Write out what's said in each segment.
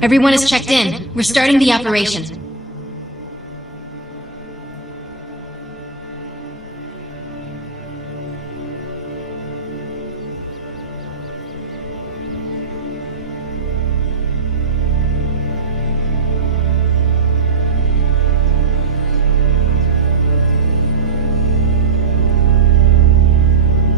Everyone is checked in. We're starting the operation.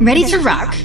Ready to rock.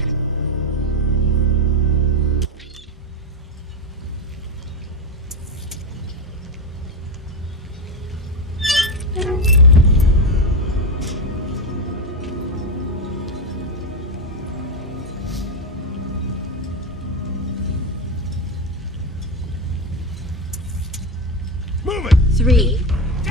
Move it! Three,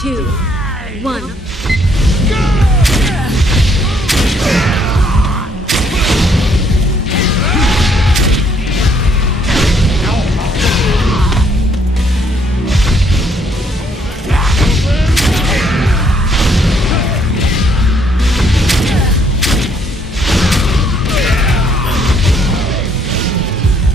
two, one. Covering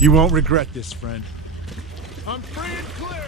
You won't regret this, friend. I'm free and clear!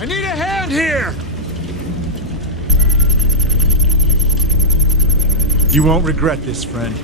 I need a hand here! You won't regret this, friend.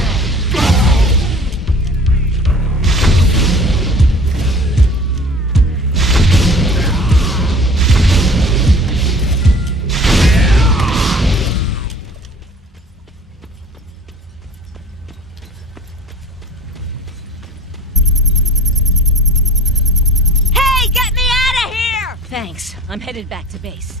I'm headed back to base.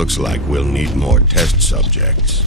Looks like we'll need more test subjects.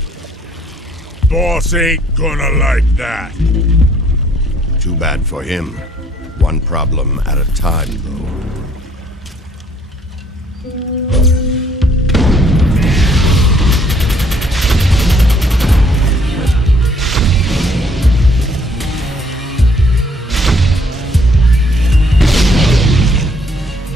Boss ain't gonna like that. Too bad for him. One problem at a time, though.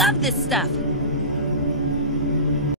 Love this stuff.